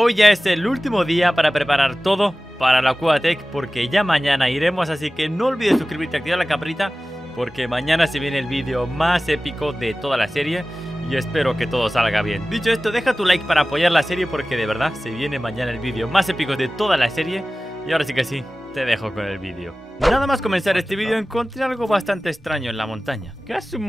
hoy ya es el último día para preparar todo para la Cuatec porque ya mañana iremos, así que no olvides suscribirte activar la campanita porque mañana se viene el vídeo más épico de toda la serie y espero que todo salga bien. Dicho esto, deja tu like para apoyar la serie porque de verdad se viene mañana el vídeo más épico de toda la serie y ahora sí que sí, te dejo con el vídeo. Nada más comenzar este vídeo encontré algo bastante extraño en la montaña. ¿Qué hace un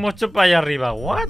mocho para allá arriba? ¿What?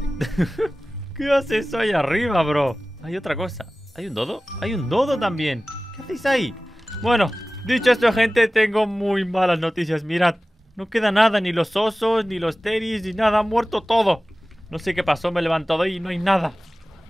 ¿Qué hace eso ahí arriba, bro? Hay otra cosa. ¿Hay un dodo? Hay un dodo también. ¿Qué hacéis ahí? Bueno, dicho esto, gente, tengo muy malas noticias. Mirad, no queda nada, ni los osos, ni los teris, ni nada. Ha muerto todo. No sé qué pasó, me he levantado y no hay nada.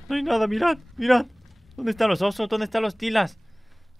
No hay nada, mirad, mirad. ¿Dónde están los osos? ¿Dónde están los tilas?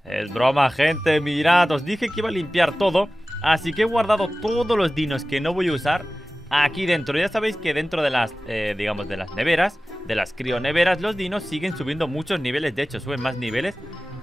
Es broma, gente, mirad. Os dije que iba a limpiar todo. Así que he guardado todos los dinos que no voy a usar aquí dentro. Ya sabéis que dentro de las, eh, digamos, de las neveras, de las crioneveras, los dinos siguen subiendo muchos niveles. De hecho, suben más niveles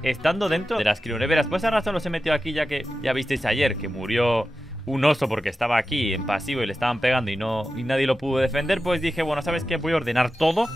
estando dentro de las crioneveras. Pues ahora solo se metió aquí ya que ya visteis ayer que murió un oso porque estaba aquí en pasivo y le estaban pegando y, no, y nadie lo pudo defender. Pues dije, bueno, ¿sabes qué? Voy a ordenar todo.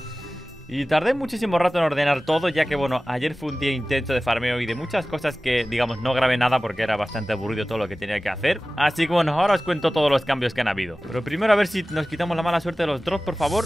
Y tardé muchísimo rato en ordenar todo, ya que, bueno, ayer fue un día intenso de farmeo y de muchas cosas que, digamos, no grabé nada porque era bastante aburrido todo lo que tenía que hacer. Así que, bueno, ahora os cuento todos los cambios que han habido. Pero primero a ver si nos quitamos la mala suerte de los drops, por favor.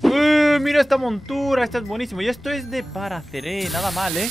¡Uy! Mira esta montura, esta es buenísimo. Y esto es de Paraceré, nada mal, ¿eh?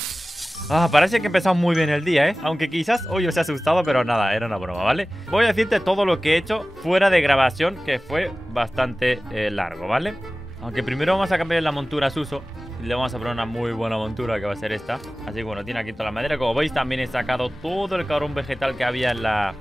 Ah, parece que empezamos muy bien el día, ¿eh? Aunque quizás hoy os he asustado, pero nada, era una broma, ¿vale? Voy a decirte todo lo que he hecho fuera de grabación, que fue bastante eh, largo, ¿vale? Aunque primero vamos a cambiar la montura a Suso le vamos a poner una muy buena montura que va a ser esta. Así que bueno, tiene aquí toda la madera. Como veis también he sacado todo el cabrón vegetal que había en la,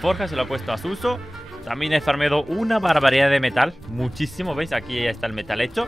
forja Se lo he puesto a Suso. También he farmeado una barbaridad de metal Muchísimo, ¿veis? Aquí ya está el metal hecho.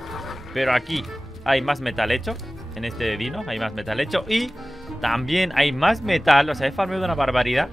Pero aquí hay más metal hecho En este dino hay más metal hecho. Y también hay más metal O sea, he farmeado una barbaridad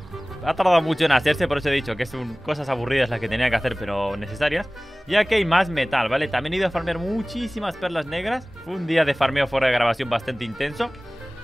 ha tardado mucho en hacerse, por eso he dicho que son cosas aburridas las que tenía que hacer, pero necesarias. Ya que hay más metal, ¿vale? También he ido a farmear muchísimas perlas negras. Fue un día de farmeo fuera de grabación bastante intenso.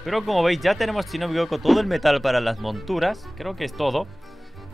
Pero como veis, ya tenemos, si no todo el metal para las monturas. Creo que es todo.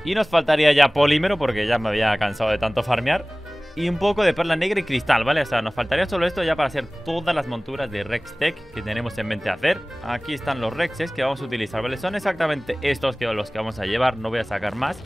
Y nos faltaría ya polímero, porque ya me había cansado de tanto farmear y un poco de perla negra y cristal, ¿vale? O sea, nos faltaría solo esto ya para hacer todas las monturas de Rex Tech que tenemos en mente hacer. Aquí están los Rexes que vamos a utilizar, ¿vale? Son exactamente estos que los que vamos a llevar, no voy a sacar más.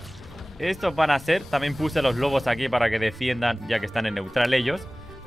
Estos van a ser, también puse los lobos aquí para que defiendan ya que están en neutral ellos.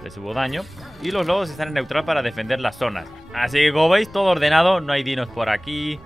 Les subo daño. Y los lobos están en neutral para defender las zonas. Así que como veis, todo ordenado, no hay dinos por aquí.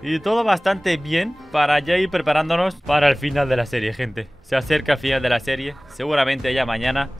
Y todo bastante bien para ya ir preparándonos para el final de la serie, gente. Se acerca el final de la serie. Seguramente ya mañana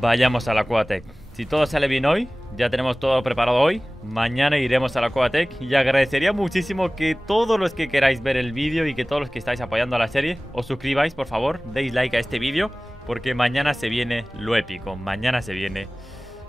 vayamos a la Coatec. Si todo sale bien hoy, ya tenemos todo preparado hoy. Mañana iremos a la Coatec. Y agradecería muchísimo que todos los que queráis ver el vídeo y que todos los que estáis apoyando a la serie, os suscribáis, por favor. Deis like a este vídeo. Porque mañana se viene lo épico. Mañana se viene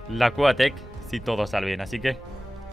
la Coatec si todo sale bien. Así que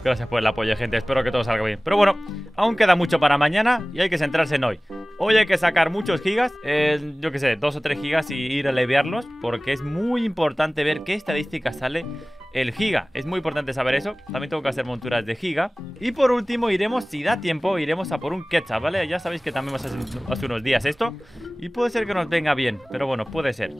Gracias por el apoyo, gente. Espero que todo salga bien. Pero bueno, aún queda mucho para mañana y hay que centrarse en hoy. Hoy hay que sacar muchos gigas, eh, yo que sé, dos o tres gigas y ir a leviarlos, porque es muy importante ver qué estadística sale el giga. Es muy importante saber eso. También tengo que hacer monturas de giga. Y por último, iremos, si da tiempo, iremos a por un ketchup, ¿vale? Ya sabéis que también hace, hace unos días esto. Y puede ser que nos venga bien, pero bueno, puede ser.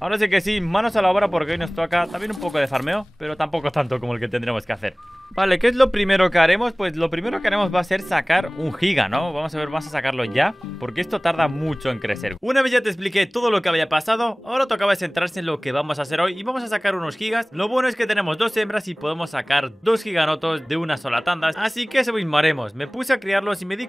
Ahora sí que sí, manos a la obra porque hoy nos toca también un poco de farmeo, pero tampoco tanto como el que tendremos que hacer. Vale, ¿qué es lo primero que haremos? Pues lo primero que haremos va a ser sacar un giga, ¿no? Vamos a ver, vamos a sacarlo ya, porque esto tarda mucho en crecer. Una vez ya te expliqué todo lo que había pasado, ahora tocaba centrarse en lo que vamos a hacer hoy y vamos a sacar unos gigas. Lo bueno es que tenemos dos hembras y podemos sacar dos giganotos de una sola tanda, así que eso mismo haremos. Me puse a criarlos y me di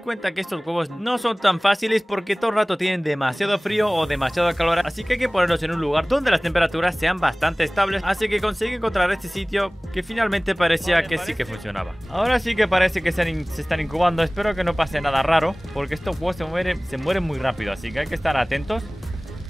cuenta que estos huevos no son tan fáciles porque todo el rato tienen demasiado frío o demasiado calor, así que hay que ponerlos en un lugar donde las temperaturas sean bastante estables Así que conseguí encontrar este sitio que finalmente parecía que sí que funcionaba Ahora sí que parece que se, están incubando Espero que no pase nada raro Porque estos huevos se mueren, muy rápido Así que hay que estar atentos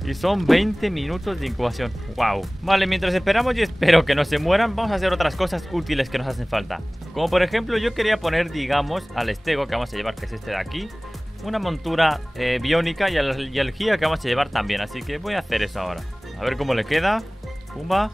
y son 20 minutos de incubación Wow Vale, mientras esperamos y espero que no se mueran Vamos a hacer otras cosas útiles que nos hacen falta Como por ejemplo yo quería poner, digamos Al estego que vamos a llevar, que es este de aquí Una montura eh, biónica y al, y al que vamos a llevar también Así que voy a hacer eso ahora a ver cómo le queda. Pumba.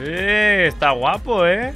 ¡Eh! Está guapo, ¿eh?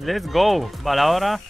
Let's go. Vale, ahora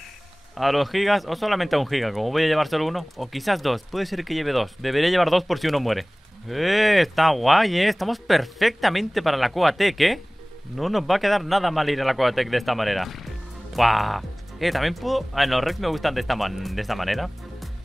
a los gigas o solamente a un giga. Como voy a llevar solo uno. O quizás dos. Puede ser que lleve dos. Debería llevar dos por si uno muere. ¡Eh! Está guay, ¿eh? Estamos perfectamente para la Coatec, ¿eh? No nos va a quedar nada mal ir a la Coatec de esta manera. ¡Guau! Eh, también puedo... Ah, los Rex me gustan de esta, de esta manera.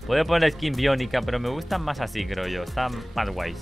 Puedo poner skin biónica, pero me gustan más así, creo yo. Están más guays.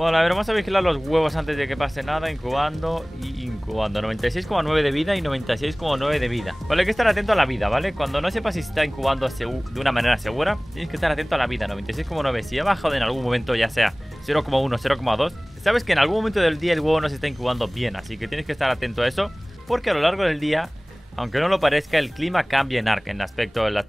Bueno, a ver, vamos a vigilar los huevos antes de que pase nada. Incubando y incubando. 96,9 de vida y 96,9 de vida. Vale, hay que estar atento a la vida, ¿vale? Cuando no sepas si está incubando de una manera segura, tienes que estar atento a la vida. 96,9. Si ha bajado en algún momento, ya sea 0,1, 0,2, sabes que en algún momento del día el huevo no se está incubando bien. Así que tienes que estar atento a eso. Porque a lo largo del día aunque no lo parezca, el clima cambia en Ark. En aspecto las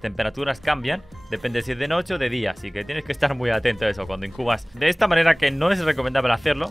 temperaturas cambian. Depende si es de noche o de día. Así que tienes que estar muy atento a eso cuando incubas. De esta manera que no es recomendable hacerlo.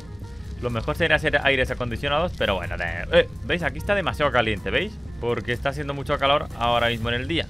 Lo mejor sería hacer aires acondicionados. Pero bueno, eh, ¿veis? Aquí está demasiado caliente, ¿veis? Porque está haciendo mucho calor ahora mismo en el día.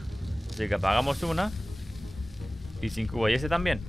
Así que apagamos una. Y se incuba. Y ese también.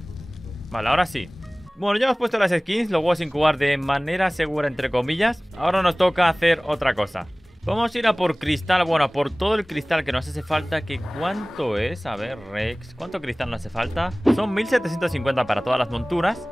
Vale, ahora sí. Bueno, ya hemos puesto las skins, los huevos incubar de manera segura, entre comillas. Ahora nos toca hacer otra cosa. Vamos a ir a por cristal, bueno, a por todo el cristal que nos hace falta Que ¿cuánto es? A ver, Rex, ¿cuánto cristal nos hace falta? Son 1750 para todas las monturas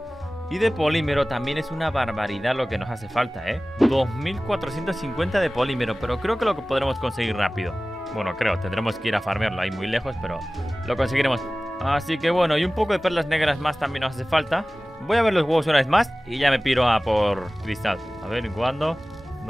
y de polímero también es una barbaridad lo que nos hace falta, ¿eh? 2450 de polímero, pero creo que lo podremos conseguir rápido. Bueno, creo, tendremos que ir a farmearlo ahí muy lejos, pero lo conseguiremos. Así que bueno, y un poco de perlas negras más también nos hace falta. Voy a ver los huevos una vez más y ya me piro a por cristal. A ver, ¿cuándo?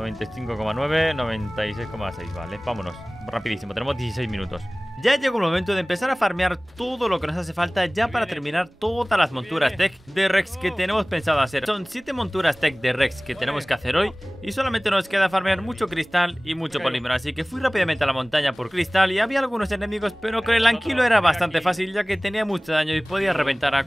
95,9, 96,6, vale, vámonos Rapidísimo, tenemos 16 minutos ya llegó el momento de empezar a farmear todo lo que nos hace falta ya para terminar todas las monturas tech de Rex que tenemos pensado hacer. Son 7 monturas tech de Rex que tenemos que hacer hoy y solamente nos queda farmear mucho cristal y mucho polímero. Así que fui rápidamente a la montaña por cristal y había algunos enemigos, pero con el anquilo era bastante fácil ya que tenía mucho daño y podía reventar a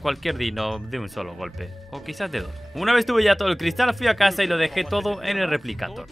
cualquier dino de un solo golpe. O quizás de dos. Una vez tuve ya todo el cristal, fui a casa y lo dejé todo en el replicator.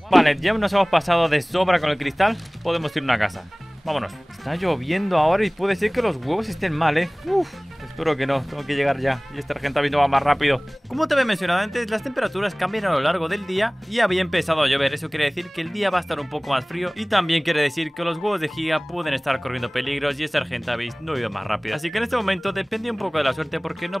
Vale, ya nos hemos pasado de sobra con el cristal, podemos ir a una casa. Vámonos. Está lloviendo ahora y puede ser que los huevos estén mal, ¿eh? Uf, espero que no. Tengo que llegar ya. Y esta gente viendo va más rápido. Como te había mencionado antes, las temperaturas cambian a lo largo del día y había empezado a llover. Eso quiere decir que el día va a estar un poco más frío y también quiere decir que los huevos de giga pueden estar corriendo peligros y esta Argentavis no iba más rápido. Así que en este momento depende un poco de la suerte porque no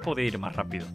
puede ir más rápido.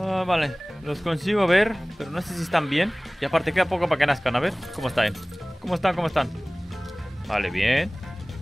Ah, vale. Los consigo ver, pero no sé si están bien. Y aparte queda poco para que nazcan. A ver, ¿cómo están? ¿Cómo están? ¿Cómo están? Vale, bien.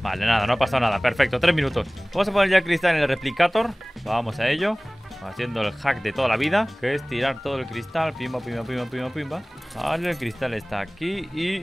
Vale, nada, no ha pasado nada, perfecto, tres minutos. Vamos a poner ya cristal en el replicator. Vamos a ello. Haciendo el hack de toda la vida Que es tirar todo el cristal. Pimba, pimba, pimba, pimba, pimba. Vale, el cristal está aquí y...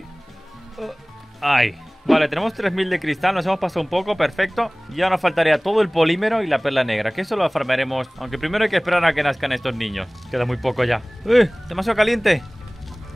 Uh, ¡Ay! Vale, tenemos 3000 de cristal, nos hemos pasado un poco, perfecto. Ya nos faltaría todo el polímero y la perla negra Que eso lo farmaremos, aunque primero hay que esperar a que nazcan estos niños. Queda muy poco ya. ¡Eh! Demasiado caliente.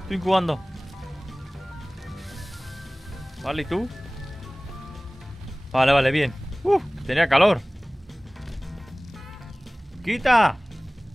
Estoy incubando. Vale, ¿y tú? Vale, vale, bien Uf, tenía calor ¡Quita!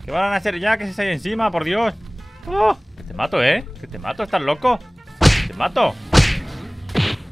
¿Qué van a hacer ya? Que se sale encima, por Dios ¡Oh! Que te mato, ¿eh? Que te mato, ¿estás loco? ¡Te mato!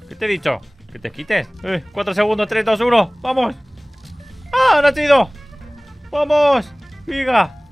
¿Qué te he dicho? Que te quites eh, 4 segundos, 3, 2, 1 ¡Vamos! ¡Ah! ¡Ha nacido! ¡Vamos! ¡Viga!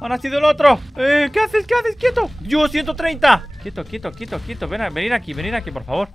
¡Ha nacido el otro! Eh, ¿Qué haces? ¿Qué haces? ¡Quieto! ¡Yo, 130! Quieto, quieto, quieto, quieto Ven a, venir aquí, venir aquí, por favor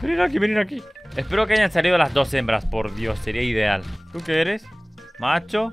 Venir aquí, venir aquí. Espero que hayan salido las dos hembras, por Dios, sería ideal. ¿Tú qué eres? Macho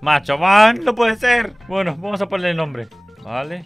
Macho, man, no puede ser. Bueno, vamos a ponerle el nombre Vale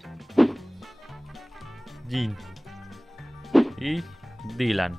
Jean. Y Dylan.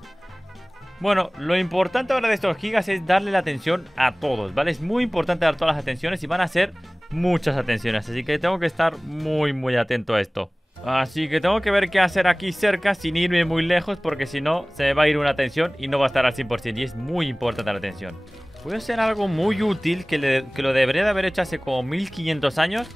Bueno, lo importante ahora de estos gigas es darle la atención a todos, ¿vale? Es muy importante dar todas las atenciones y van a ser muchas atenciones Así que tengo que estar muy, muy atento a esto Así que tengo que ver qué hacer aquí cerca sin irme muy lejos porque si no se me va a ir una atención y no va a estar al 100% y es muy importante la atención. Voy a hacer algo muy útil que, que lo debería de haber hecho hace como 1500 años.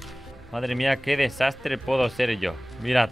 Madre mía, qué desastre puedo ser yo. Mirad,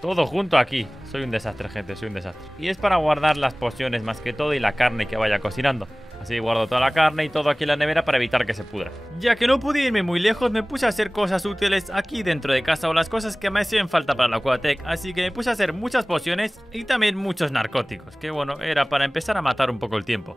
todo junto aquí. Soy un desastre, gente, soy un desastre. Y es para guardar las pociones más que todo y la carne que vaya cocinando. Así guardo toda la carne y todo aquí en la nevera para evitar que se pudra. Ya que no pude irme muy lejos, me puse a hacer cosas útiles aquí dentro de casa o las cosas que me hacían falta para la Quatec. Así que me puse a hacer muchas pociones y también muchos narcóticos. Que bueno, era para empezar a matar un poco el tiempo.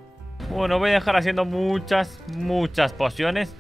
Bueno, voy a dejar haciendo muchas, muchas pociones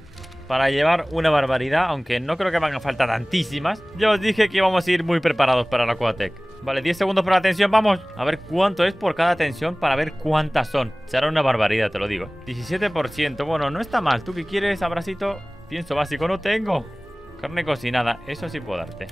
para llevar una barbaridad, aunque no creo que me hagan falta tantísimas. Ya os dije que íbamos a ir muy preparados para la Quatec. Vale, 10 segundos para la tensión, vamos. A ver cuánto es por cada tensión para ver cuántas son. Será una barbaridad, te lo digo. 17%, bueno, no está mal. ¿Tú qué quieres, abracito? Pienso básico, no tengo. Carne cocinada, eso sí puedo darte.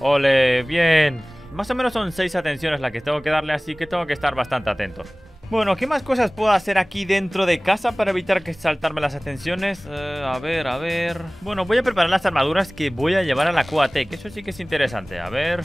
Ole, bien. Más o menos son 6 atenciones las que tengo que darle Así que tengo que estar bastante atento. Bueno, ¿qué más cosas puedo hacer aquí dentro de casa para evitar que saltarme las atenciones? Eh, a ver, a ver... Bueno, voy a preparar las armaduras que voy a llevar a la Coatec. Eso sí que es interesante. A ver...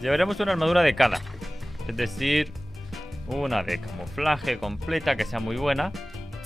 Llevaremos una armadura de cada. Es decir, una de camuflaje completa que sea muy buena.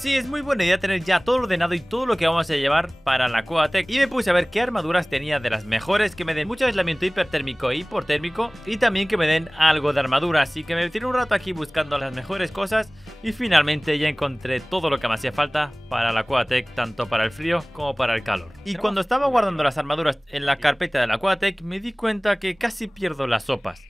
Sí, es muy buena idea tener ya todo ordenado y todo lo que vamos a llevar para la Coatec. Y me puse a ver qué armaduras tenía de las mejores Que me den mucho aislamiento hipertérmico e hipotérmico Y también que me den algo de armadura. Así que me tiré un rato aquí buscando las mejores cosas Y finalmente ya encontré todo lo que me hacía falta para la Coatec Tanto para el frío como para el calor. Y cuando estaba guardando las armaduras en la carpeta de la Coatec Me di cuenta que casi pierdo las sopas.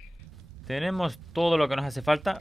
Tenemos todo lo que nos hace falta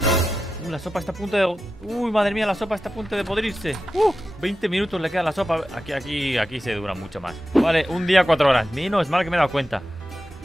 Uh, la sopa está a punto de... Uy, madre mía, la sopa está a punto de podrirse. Uh, 20 minutos le queda la sopa. Aquí, aquí, aquí se dura mucho más. Vale, un día, cuatro horas. Menos mal que me he dado cuenta.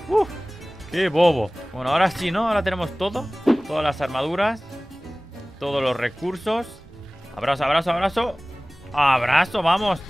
Uh, qué bobo. Bueno, ahora sí, ¿no? Ahora tenemos todo. Todas las armaduras. Todos los recursos. Abrazo, abrazo, abrazo. Abrazo, vamos.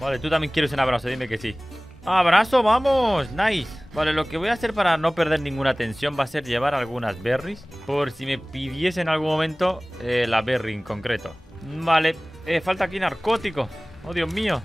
Vale, tú también quieres un abrazo, dime que sí. Abrazo, vamos. Nice. Vale, lo que voy a hacer para no perder ninguna tensión va a ser llevar algunas berries. Por si me pidiese en algún momento eh, la berry en concreto. Vale, eh, falta aquí narcótico. Oh, Dios mío.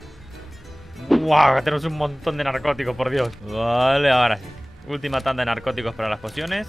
¡Wow! Tenemos un montón de narcóticos, por Dios. Vale, ahora sí. Última tanda de narcóticos para las pociones.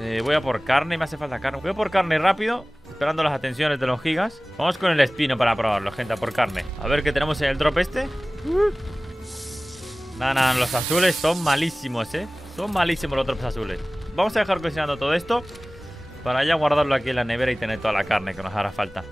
Eh, voy a por carne, me hace falta carne. Voy a por carne rápido, esperando las atenciones de los gigas. Vamos con el espino para probarlo, gente, a por carne. A ver qué tenemos en el drop este. Uh. Nada, nada, los azules son malísimos, ¿eh? Son malísimos los otros azules. Vamos a dejar cocinando todo esto Para ya guardarlo aquí en la nevera y tener toda la carne que nos hará falta.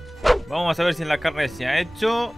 Vamos a ver si la carne se ha hecho.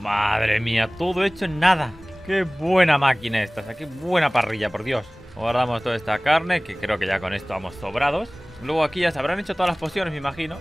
Madre mía, todo hecho en nada. Qué buena máquina esta, qué buena parrilla, por Dios. Guardamos toda esta carne, que creo que ya con esto vamos sobrados. Luego aquí ya se habrán hecho todas las pociones, me imagino.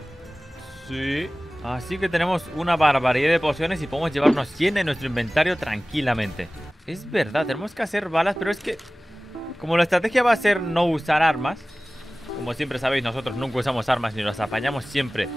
Sí. Así que tenemos una barbaridad de pociones y podemos llevarnos 100 en nuestro inventario tranquilamente es verdad, tenemos que hacer balas, pero es que... Como la estrategia va a ser no usar armas Como siempre sabéis, nosotros nunca usamos armas Ni nos apañamos siempre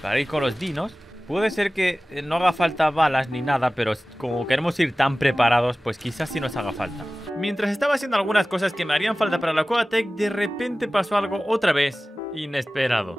para ir con los dinos Puede ser que eh, no haga falta balas ni nada, pero como queremos ir tan preparados, pues quizás sí nos haga falta. Mientras estaba haciendo algunas cosas que me harían falta para la Coatec, de repente pasó algo otra vez inesperado.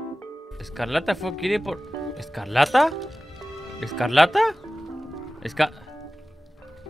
Escarlata fue quiere por... ¿Escarlata? ¿Escarlata? Esca...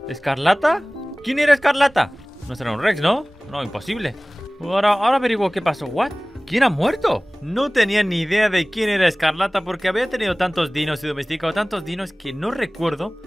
¿Escarlata? ¿Quién era Escarlata? No será un Rex, ¿no? No, imposible Ahora, ahora averiguo qué pasó ¿What? ¿Quién ha muerto? No tenía ni idea de quién era Escarlata Porque había tenido tantos dinos y domesticado tantos dinos Que no recuerdo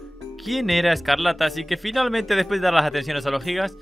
quién era Escarlata Así que finalmente después de dar las atenciones a los gigas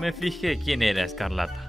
Me fijé quién era Escarlata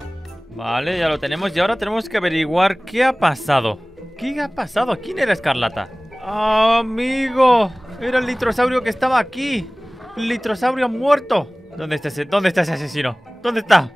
Vale, ya lo tenemos Y ahora tenemos que averiguar qué ha pasado ¿Qué ha pasado? ¿Quién era Escarlata? ¡Amigo! Era el litrosaurio que estaba aquí litrosaurio muerto! ¿Dónde está ese, dónde está asesino? ¿Dónde está?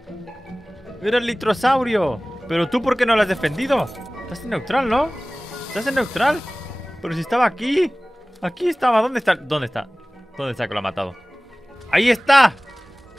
¡Era el litrosaurio! ¿Pero tú por qué no lo has defendido? Estás en neutral, ¿no? Estás en neutral Pero si estaba aquí Aquí estaba, ¿dónde está? ¿Dónde está? ¿Dónde está que lo ha matado? ¡Ahí está!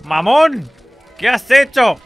¡Mamón! ¿Qué has hecho?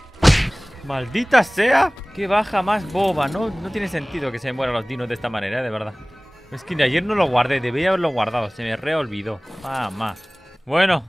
¡Maldita sea! ¡Qué baja más boba! No, no tiene sentido que se mueran los dinos de esta manera, de verdad Es que de ayer no lo guardé, debía haberlo guardado Se me reolvidó Mamá bueno,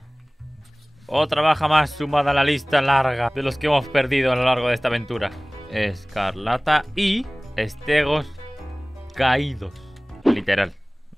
otra baja más sumada a la lista larga de los que hemos perdido a lo largo de esta aventura. Escarlata y estegos caídos. Literal.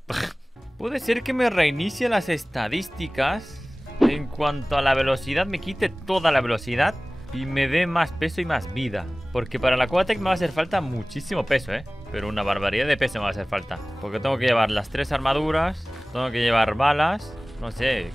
Puede ser que me reinicie las estadísticas. En cuanto a la velocidad, me quite toda la velocidad y me dé más peso y más vida. Porque para la Quatec me va a hacer falta muchísimo peso, ¿eh? Pero una barbaridad de peso me va a hacer falta. Porque tengo que llevar las tres armaduras, tengo que llevar balas, no sé,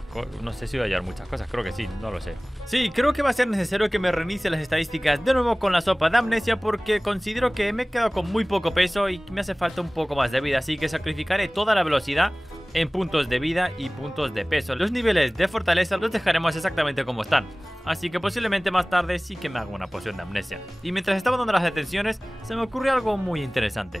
no sé si voy a hallar muchas cosas, creo que sí, no lo sé. Sí, creo que va a ser necesario que me reinicie las estadísticas de nuevo con la sopa de amnesia porque considero que me he quedado con muy poco peso y me hace falta un poco más de vida, así que sacrificaré toda la velocidad en puntos de vida y puntos de peso. Los niveles de fortaleza los dejaremos exactamente como están. Así que posiblemente más tarde sí que me haga una poción de amnesia. Y mientras estaba dando las detenciones, se me ocurrió algo muy interesante.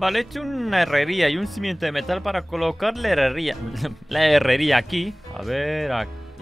Vale, he hecho una herrería y un cimiento de metal para colocar la herrería. la herrería aquí. A ver,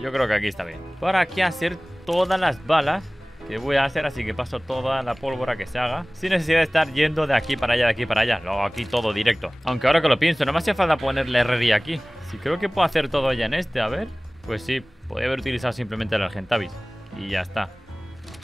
yo creo que aquí está bien. Para aquí hacer todas las balas que voy a hacer, así que paso toda la pólvora que se haga Sin necesidad de estar yendo de aquí para allá, de aquí para allá Luego aquí todo directo Aunque ahora que lo pienso, no me hace falta poner la herrería aquí Si creo que puedo hacer todo ya en este, a ver Pues sí, podría haber utilizado simplemente el Argentavis Y ya está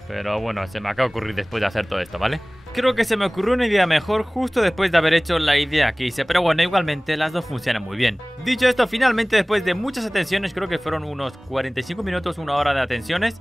Pero bueno, se me acaba de ocurrir después de hacer todo esto, ¿vale? Creo que se me ocurrió una idea mejor justo después de haber hecho la idea que hice. Pero bueno, igualmente las dos funcionan muy bien. Dicho esto, finalmente después de muchas atenciones, creo que fueron unos 45 minutos, una hora de atenciones,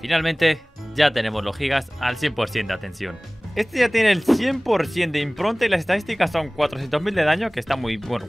finalmente ya tenemos los gigas al 100% de atención. Este ya tiene el 100% de impronta y las estadísticas son 400.000 de daño, que está muy bueno.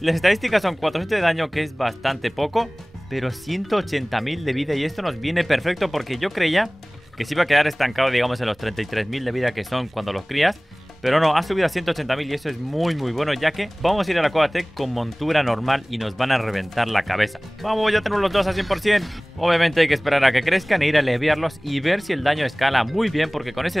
Las estadísticas son 400 de daño, que es bastante poco, pero 180.000 de vida y esto nos viene perfecto porque yo creía que se iba a quedar estancado, digamos, en los 33.000 de vida que son cuando los crías. Pero no, ha subido a 180.000 y eso es muy muy bueno ya que vamos a ir a la Coatec con montura normal y nos van a reventar la cabeza. Vamos, ya tenemos los dos a 100%. Obviamente hay que esperar a que crezcan e ir a aliviarlos y ver si el daño escala muy bien porque con ese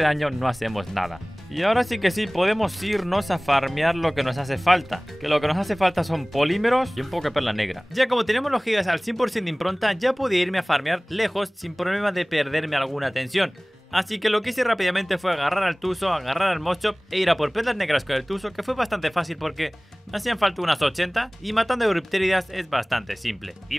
daño no hacemos nada. Y ahora sí que sí, podemos irnos a farmear lo que nos hace falta. Que lo que nos hace falta son polímeros y un poco de perla negra. Ya como tenemos los gigas al 100% de impronta, ya pude irme a farmear lejos sin problema de perderme alguna atención. Así que lo que hice rápidamente fue agarrar al Tuso, agarrar al Moshop e ir a por perlas negras con el Tuso, que fue bastante fácil porque hacían falta unas 80 y matando Euripteridas es bastante simple. Y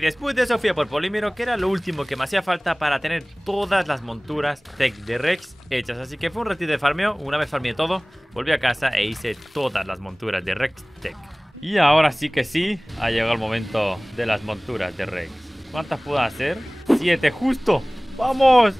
después de eso fui a por Polímero, que era lo último que me hacía falta para tener todas las monturas Tech de Rex hechas. Así que fue un ratito de farmeo, una vez farmeé todo, volví a casa e hice todas las monturas de Rex Tech. Y ahora sí que sí, ha llegado el momento de las monturas de Rex. ¿Cuántas puedo hacer? ¡Siete, justo! ¡Vamos!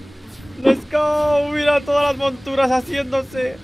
¡Let's go! Mira todas las monturas haciéndose.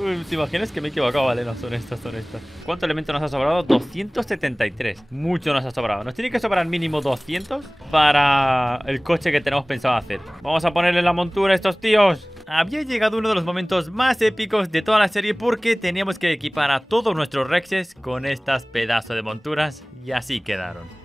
Uy, ¿Te imaginas que me he equivocado? Vale, no, son estas, son estas. ¿Cuánto elemento nos ha sobrado? 273. Mucho nos ha sobrado. Nos tiene que sobrar mínimo 200 para el coche que tenemos pensado hacer. Vamos a ponerle la montura a estos tíos. Había llegado uno de los momentos más épicos de toda la serie porque teníamos que equipar a todos nuestros Rexes con estas pedazos de monturas y así quedaron.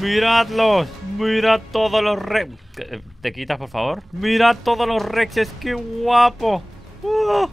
¡Miradlos! ¡Mirad todos los rexes! ¿Te quitas, por favor? ¡Mirad todos los rexes! ¡Qué guapo! ¡Uh!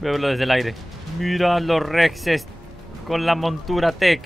Voy desde el aire. ¡Mirad los rexes con la montura tech!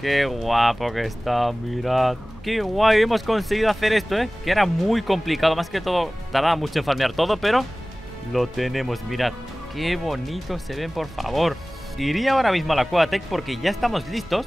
¡Qué guapo que está! ¡Mirad! ¡Qué guay! Hemos conseguido hacer esto, ¿eh? Que era muy complicado. Más que todo, tardaba mucho en farmear todo, pero lo tenemos. Mirad. ¡Qué bonito se ven, por favor! Iría ahora mismo a la cueva tech porque ya estamos listos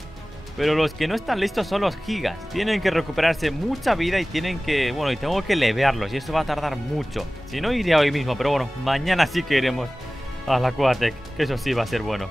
pero los que no están listos son los gigas. Tienen que recuperarse mucha vida y tienen que... Bueno, y tengo que levearlos y eso va a tardar mucho. Si no, iría hoy mismo, pero bueno, mañana sí que iremos a la Quatec, que eso sí va a ser bueno.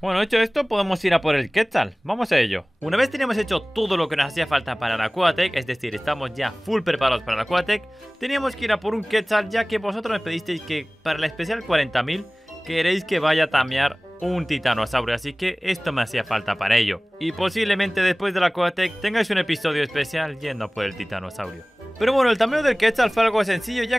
Bueno, hecho esto, podemos ir a por el Quetzal. Vamos a ello. Una vez teníamos hecho todo lo que nos hacía falta para la Quatec, es decir, estamos ya full preparados para la Quatec, teníamos que ir a por un Quetzal, ya que vosotros me pedisteis que para la especial 40.000 queréis que vaya a tamear un titanosaurio, así que esto me hacía falta para ello. Y posiblemente después de la Coatec tengáis un episodio especial yendo por el titanosaurio. Pero bueno, el tamaño del Quetzal fue algo sencillo ya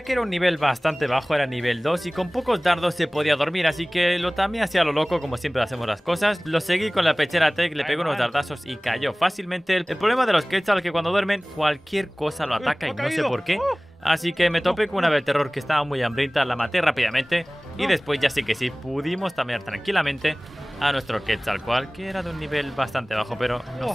que era un nivel bastante bajo, era nivel 2 y con pocos dardos se podía dormir, así que lo también hacía lo loco como siempre hacemos las cosas. Lo seguí con la pechera Tech, le pegó unos dardazos y cayó fácilmente. El problema de los Quetzal es que cuando duermen cualquier cosa lo ataca y no sé por qué. Así que me topé con una ave terror que estaba muy hambrienta, la maté rápidamente y después ya sí que sí pudimos tamear tranquilamente a nuestro Quetzalcoatl, que era de un nivel bastante bajo, pero nos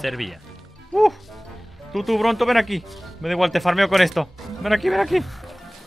servía. Tú, tú, Bronto, ven aquí. Me da igual, te farmeo con esto. Ven aquí, ven aquí.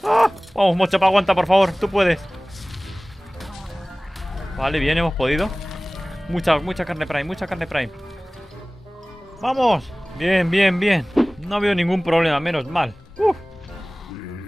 ¡Ah! Vamos, Mochapa, aguanta, por favor. Tú puedes. Vale, bien, hemos podido. Mucha, mucha carne prime, mucha carne prime. ¡Vamos! Bien, bien, bien. No veo ningún problema, menos mal.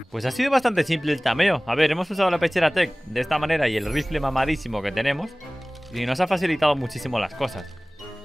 Pues ha sido bastante simple el tameo. A ver, hemos usado la pechera Tech de esta manera y el rifle mamadísimo que tenemos. Y nos ha facilitado muchísimo las cosas.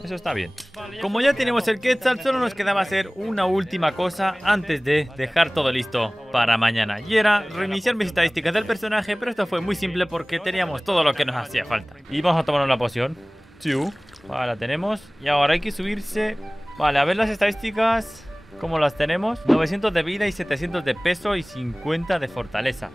Eso está bien. Como ya tenemos el Quetzal, solo nos quedaba hacer una última cosa antes de dejar todo listo para mañana. Y era reiniciar mis estadísticas del personaje, pero esto fue muy simple porque teníamos todo lo que nos hacía falta. Y vamos a tomar una poción. Chiu. Vale, la tenemos. Y ahora hay que subirse... Vale, a ver las estadísticas... ¿Cómo las tenemos? 900 de vida y 700 de peso y 50 de fortaleza.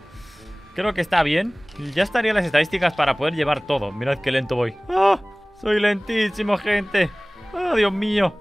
Creo que está bien. Ya estarían las estadísticas para poder llevar todo. Mirad qué lento voy. ¡Ah! Soy lentísimo, gente. ¡Ah, Dios mío!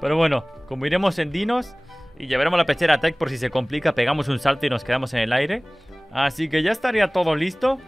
Pero bueno, como iremos en dinos y llevaremos la pechera tech por si se complica, pegamos un salto y nos quedamos en el aire. Así que ya estaría todo listo.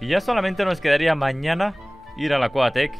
Y ya solamente nos quedaría mañana ir a la Tech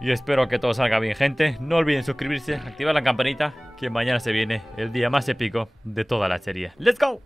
y espero que todo salga bien, gente. No olviden suscribirse, activar la campanita, que mañana se viene el día más épico de toda la serie. ¡Let's go!